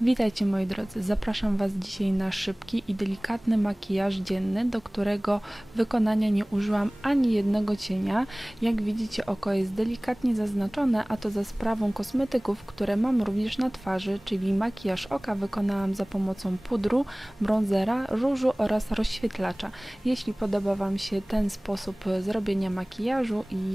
Witajcie moi drodzy, zapraszam Was dzisiaj na szybki i delikatny makijaż dzienny, do którego wykonania nie użyłam ani jednego cienia. Jak widzicie oko jest delikatnie zaznaczone, a to za sprawą kosmetyków, które mam również na twarzy, czyli makijaż oka wykonałam za pomocą pudru, bronzera, różu oraz rozświetlacza. Jeśli podoba Wam się ten sposób zrobienia makijażu i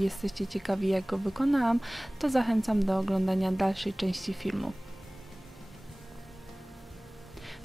jesteście ciekawi jak go wykonałam, to zachęcam do oglądania dalszej części filmu.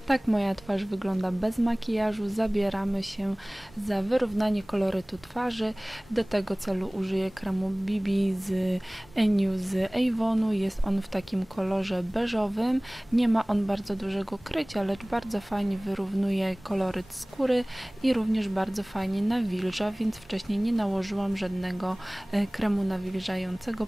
Tak moja twarz wygląda bez makijażu. Zabieramy się za wyrównanie kolorytu twarzy. Do tego celu użyję kremu BB z Eniu z Avonu. Jest on w takim kolorze beżowym. Nie ma on bardzo dużego krycia, lecz bardzo fajnie wyrównuje koloryt skóry i również bardzo fajnie nawilża, więc wcześniej nie nałożyłam żadnego e, kremu nawilżającego,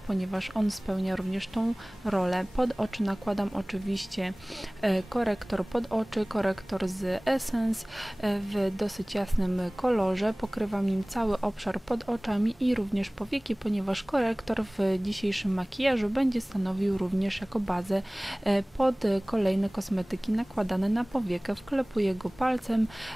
ponieważ on spełnia również tą rolę. Pod oczy nakładam oczywiście e, korektor pod oczy korektor z Essence e, w dosyć jasnym kolorze. Pokrywam nim cały obszar pod oczami i również powieki, ponieważ korektor w dzisiejszym makijażu będzie stanowił również jako bazę e, pod kolejne kosmetyki nakładane na powiekę. Wklepuję go palcem,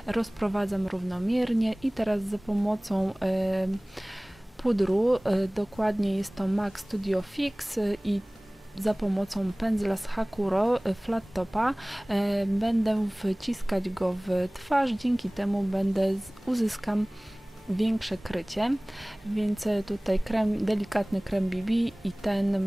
rozprowadzam równomiernie i teraz za pomocą e, pudru, dokładnie jest to MAC Studio Fix i za pomocą pędzla z Hakuro e, Flat Topa e, będę wciskać go w twarz, dzięki temu będę uzyskam większe krycie, więc e, tutaj krem, delikatny krem BB i ten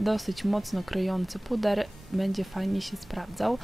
dosyć mocno kryjący puder będzie fajnie się sprawdzał.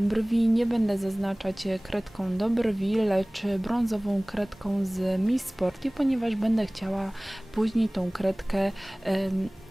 Brwi nie będę zaznaczać kredką do brwi, lecz brązową kredką z Miss Sporty, ponieważ będę chciała później tą kredkę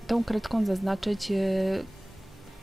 tą kredką zaznaczyć e,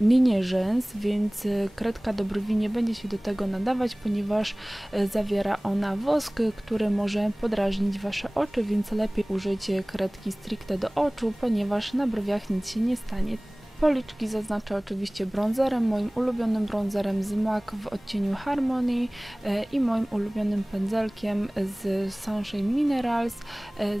linię rzęs, więc e, kredka do brwi nie będzie się do tego nadawać, ponieważ e, zawiera ona wosk, który może podrażnić Wasze oczy, więc lepiej użyć kredki stricte do oczu, ponieważ na brwiach nic się nie stanie. Policzki zaznaczę oczywiście bronzerem, moim ulubionym bronzerem z MAC w odcieniu Harmony e, i moim ulubionym pędzelkiem z Sunshine Minerals. E,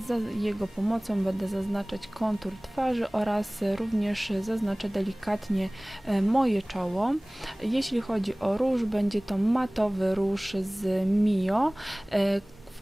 za jego pomocą będę zaznaczać kontur twarzy oraz również zaznaczę delikatnie e, moje czoło. Jeśli chodzi o róż, będzie to matowy róż z Mio,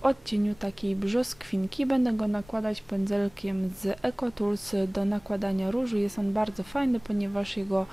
odcieniu takiej brzoskwinki. Będę go nakładać pędzelkiem z EcoTools do nakładania różu. Jest on bardzo fajny, ponieważ jego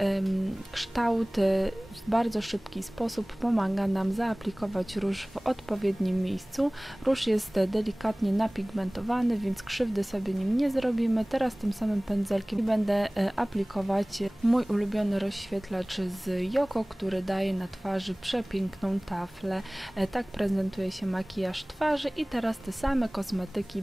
um, kształt e, w bardzo szybki sposób pomaga nam zaaplikować róż w odpowiednim miejscu. Róż jest delikatnie napigmentowany, więc krzywdy sobie nim nie zrobimy. Teraz tym samym pędzelkiem będę e, aplikować mój ulubiony rozświetlacz z Joko, który daje na twarzy przepiękną taflę. E, tak prezentuje się makijaż makijaż twarzy i teraz te same kosmetyki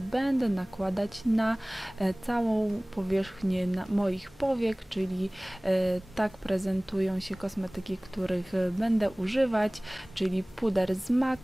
będę nakładać na e, całą powierzchnię moich powiek, czyli e, tak prezentują się kosmetyki, których e, będę używać, czyli puder z MAC,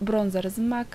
bronzer z MAC,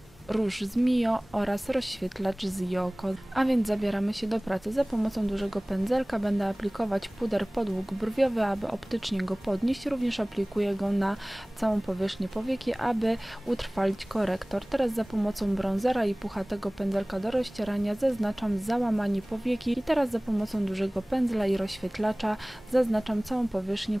róż z Mio oraz rozświetlacz z Yoko. A więc zabieramy się do pracy. Za pomocą dużego pędzelka będę aplikować puder podłóg brwiowy, aby optycznie go podnieść. Również aplikuję go na całą powierzchnię powieki, aby utrwalić korektor. Teraz za pomocą bronzera i puchatego pędzelka do rozcierania zaznaczam załamanie powieki i teraz za pomocą dużego pędzla i rozświetlacza zaznaczam całą powierzchnię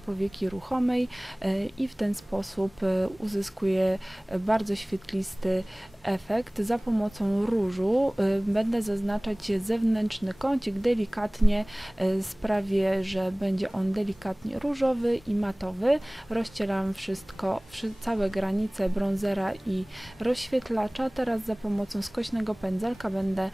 powieki ruchomej e, i w ten sposób e, uzyskuję bardzo świetlisty efekt za pomocą różu y, będę zaznaczać zewnętrzny kącik delikatnie y, sprawię, że będzie on delikatnie różowy i matowy. Rozcieram wszystko, całe granice bronzera i rozświetlacza. Teraz za pomocą skośnego pędzelka będę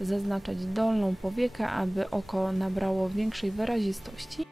zaznaczać dolną powiekę, aby oko nabrało większej wyrazistości.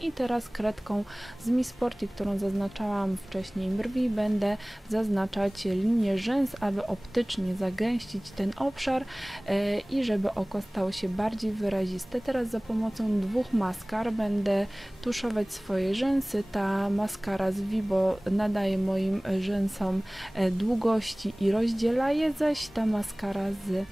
I teraz kredką z Mi Sporty, którą zaznaczałam wcześniej brwi, będę zaznaczać linię rzęs, aby optycznie zagęścić ten obszar e, i żeby oko stało się bardziej wyraziste. Teraz za pomocą dwóch maskar będę tuszować swoje rzęsy. Ta maskara z Vibo nadaje moim rzęsom e, długości i rozdziela je, zaś ta maskara z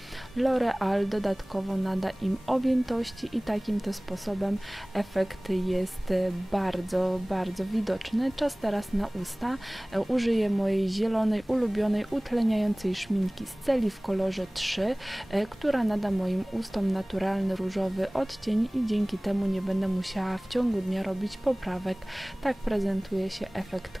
L'Oreal dodatkowo nada im objętości i takim to sposobem efekt jest jest e, bardzo, bardzo widoczny. Czas teraz na usta. E, Użyję mojej zielonej, ulubionej, utleniającej szminki z celi w kolorze 3, e, która nada moim ustom naturalny różowy odcień i dzięki temu nie będę musiała w ciągu dnia robić poprawek. Tak prezentuje się efekt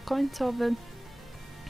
końcowy.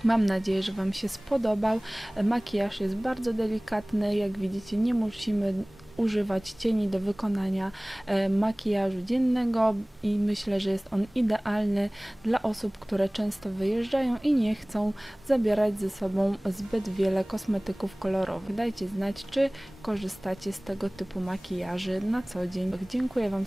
Mam nadzieję, że Wam się spodobał. Makijaż jest bardzo delikatny, jak widzicie nie musimy używać cieni do wykonania e, makijażu dziennego i myślę, że jest on idealny dla osób, które często wyjeżdżają i nie chcą zabierać ze sobą zbyt wiele kosmetyków kolorowych. Dajcie znać, czy korzystacie z tego typu makijaży na co dzień. Dziękuję Wam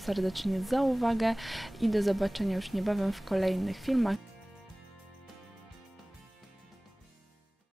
serdecznie za uwagę i do zobaczenia już niebawem w kolejnych filmach.